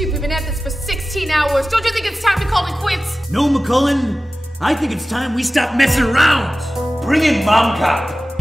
Chief, we've been at this for 16 hours. Don't you think it's time we call it quits? No, McCullen. I think it's time we stop messing around. Bring in Mom Cop.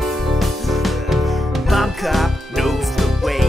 Mom Cop knows the way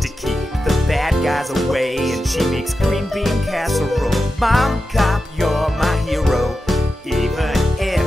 to keep the bad guys away, and she makes green bean casserole. Mom Cop, you're my hero, even if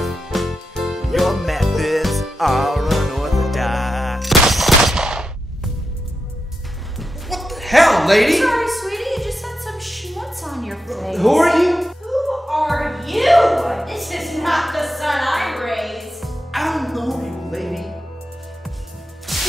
your methods are unorthodox. What the hell, lady? Sorry, sweetie, schmutz on your face. Who are you? Who are you? This is not the son I raised. I don't know you, lady.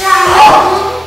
Oh,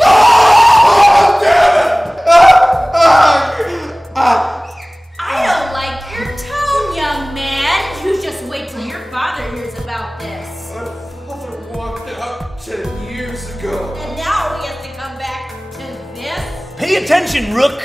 I don't like your tone, young man. You just wait till your father hears about this. My father walked out ten years ago. And now we have to come back to this? Pay attention, Rook.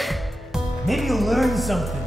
Maybe you'll learn something.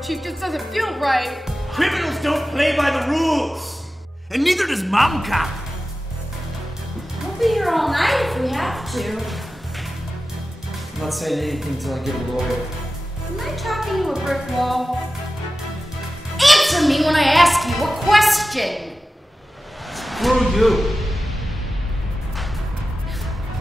I don't know, Chief, this doesn't feel right. Criminals don't play by the rules. And neither does Mom Cop. We'll be here all night if we have to. I'm not saying anything until I get a lawyer. Am I talking to a brick wall? Answer me when I ask you a question. Screw you.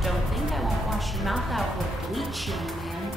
Don't think I won't wash your mouth out with bleach, young man.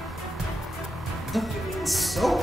Don't you mean soap?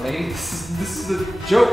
On, lady. This is, this is a joke.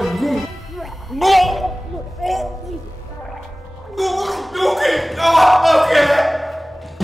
Okay. Oh, okay.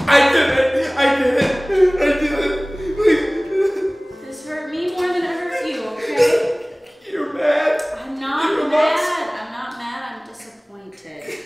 I did it. I did it. I did it. Please. This hurt me more than it hurt you, okay? You're mad. I'm not You're mad. I'm not mad. I'm disappointed.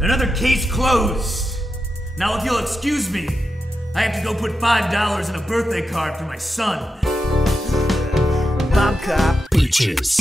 Another case closed. Now, if you'll excuse me, I have to go put $5 in a birthday card for my son. Peaches.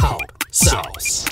Hot sauce.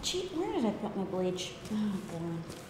Gee, where did I put my bleach? Oh, boy.